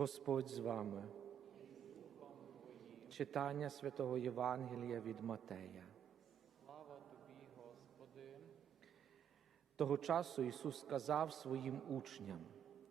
Господь з вами. Читання святого Євангелія від Матея. Слава тобі, Господи. Того часу Ісус сказав своїм учням: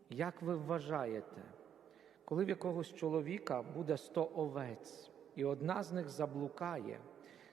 Як ви вважаєте, коли в якогось чоловіка буде сто овець, і одна з них заблукає,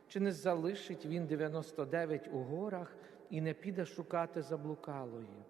чи не залишить він 99 у горах і не піде шукати заблукалої?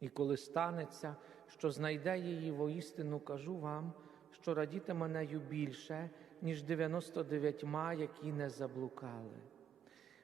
І коли станеться, що знайде її воістину, кажу вам, що радітиме нею більше, ніж 99, які не заблукали.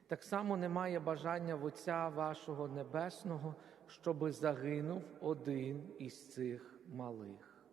Так само немає бажання в Отця вашого Небесного, щоби загинув один із цих малих.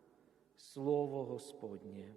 Слово Господнє.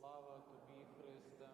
Слава тобі, Христе.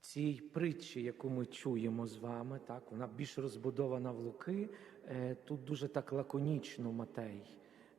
В цій притчі, яку ми чуємо з вами, так, вона більш розбудована в Луки, е, тут дуже так лаконічно Матей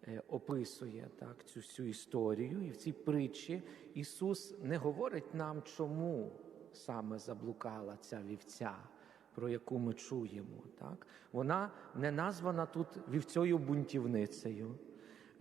е, описує так, цю всю історію. І в цій притчі Ісус не говорить нам, чому саме заблукала ця вівця, про яку ми чуємо. Так? Вона не названа тут вівцею бунтівницею,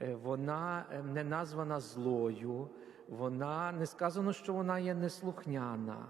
е, вона не названа злою, вона не сказано, що вона є неслухняна.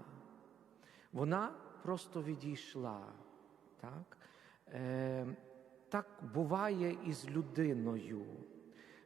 Вона просто відійшла. Так? Е, так буває і з людиною.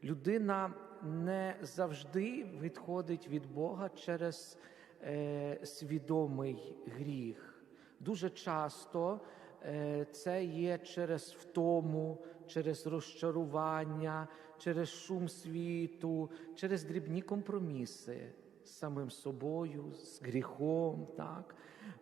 Людина не завжди відходить від Бога через е, свідомий гріх. Дуже часто е, це є через втому, через розчарування, через шум світу, через дрібні компроміси з самим собою, з гріхом. Так?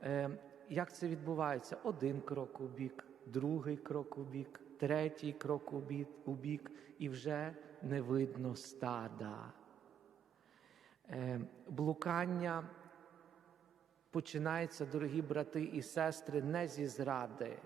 Е, як це відбувається? Один крок у бік, другий крок у бік, третій крок у бік, і вже не видно стада. Е, блукання починається, дорогі брати і сестри, не зі зради.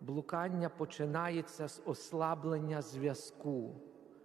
Блукання починається з ослаблення зв'язку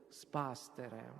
з пастирем.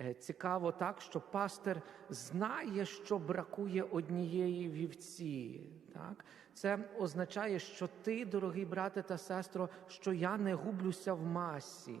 Е, Цікаво так, що пастир знає, що бракує однієї вівці. Так? Це означає, що ти, дорогий брате та сестро, що я не гублюся в масі.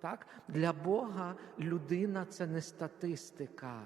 Так? Для Бога людина це не статистика.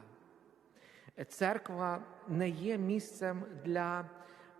Е, Церква не є місцем для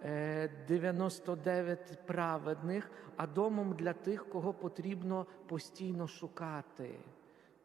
е, 99 праведних, а домом для тих, кого потрібно постійно шукати.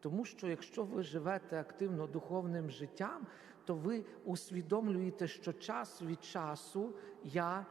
Тому що якщо ви живете активно духовним життям, то ви усвідомлюєте, що час від часу я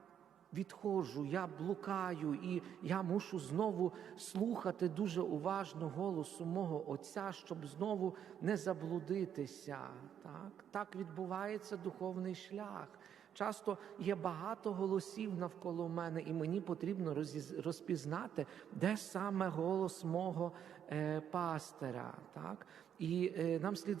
відходжу, я блукаю, і я мушу знову слухати дуже уважно голосу мого Отця, щоб знову не заблудитися. Так, так відбувається духовний шлях. Часто є багато голосів навколо мене, і мені потрібно розпізнати, де саме голос мого е, пастира. Так? І е, нам слід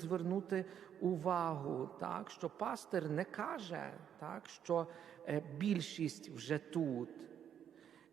звернути увагу, так, що пастир не каже, так, що е, більшість вже тут.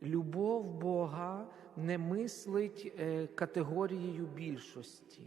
Любов Бога не мислить категорією більшості.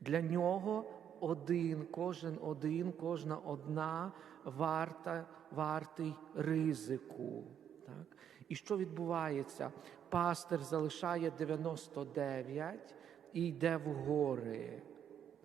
Для нього один, кожен один, кожна одна варта, вартий ризику. Так? І що відбувається? Пастир залишає 99 і йде в гори.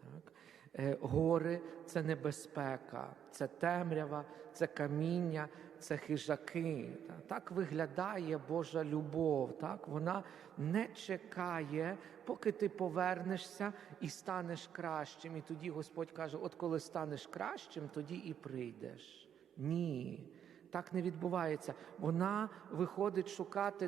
Так? Е, Гори це небезпека, це темрява, це каміння, це хижаки. Так виглядає Божа любов. Так? Вона не чекає, поки ти повернешся і станеш кращим. І тоді Господь каже: от коли станеш кращим, тоді і прийдеш. Ні. Так не відбувається. Вона виходить шукати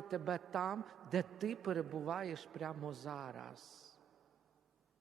тебе там, де ти перебуваєш прямо зараз.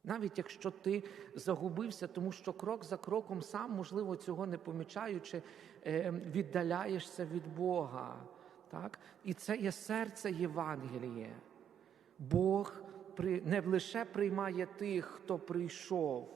Навіть якщо ти загубився, тому що крок за кроком сам, можливо, цього не помічаючи, е, віддаляєшся від Бога. Так? І це є серце Євангеліє. Бог не лише приймає тих, хто прийшов,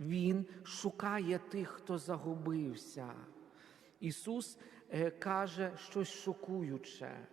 Він шукає тих, хто загубився. Ісус е, каже щось шокуюче.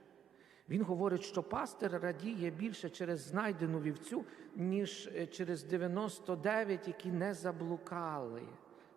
Він говорить, що пастир радіє більше через знайдену вівцю, ніж е, через 99, які не заблукали.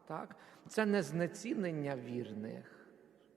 Так? Це не знецінення вірних.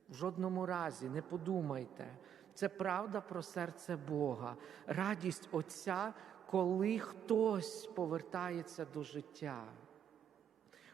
В жодному разі не подумайте. Це правда про серце Бога, радість Отця, коли хтось повертається до життя.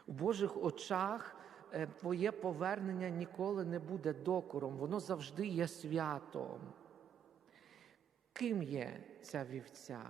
У Божих очах е, твоє повернення ніколи не буде докором, воно завжди є святом. Ким є ця вівця?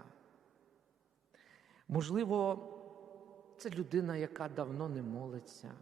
Можливо, це людина, яка давно не молиться.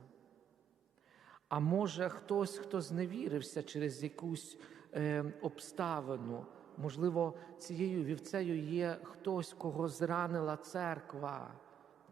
А може, хтось, хто зневірився через якусь е, обставину. Можливо, цією вівцею є хтось, кого зранила церква.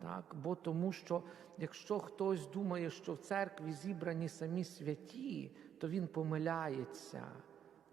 Так? Бо тому що якщо хтось думає, що в церкві зібрані самі святі, то він помиляється.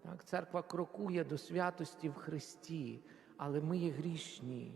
Так? Церква крокує до святості в Христі, але ми є грішні.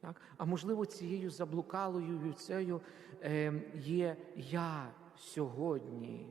Так? А можливо, цією заблукалою вівцею е, є я сьогодні.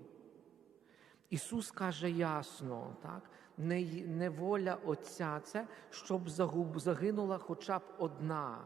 Ісус каже ясно, так? Не, не воля Отця це, щоб загуб, загинула хоча б одна.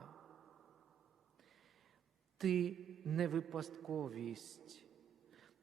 Ти не випадковість.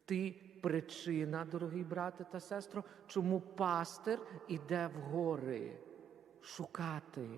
Ти причина, дорогий брате та сестро, чому пастир іде в гори шукати,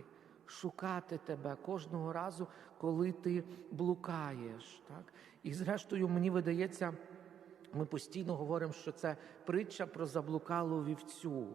шукати тебе кожного разу, коли ти блукаєш. Так? І зрештою, мені видається, ми постійно говоримо, що це притча про заблукалу вівцю.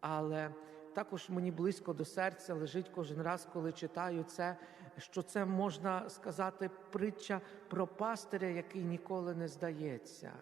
Але також мені близько до серця лежить кожен раз, коли читаю це, що це можна сказати притча про пастиря, який ніколи не здається,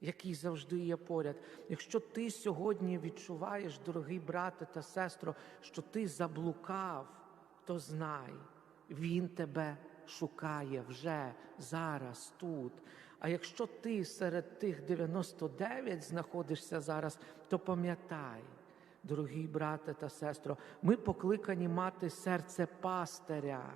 який завжди є поряд. Якщо ти сьогодні відчуваєш, дорогий брате та сестро, що ти заблукав, то знай, він тебе шукає вже зараз тут. А якщо ти серед тих 99 знаходишся зараз, то пам'ятай, дорогі брате та сестро, ми покликані мати серце пастиря,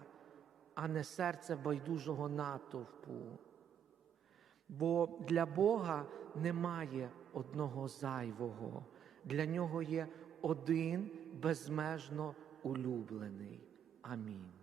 а не серце байдужого натовпу. Бо для Бога немає одного зайвого, для нього є один безмежно улюблений. Амінь.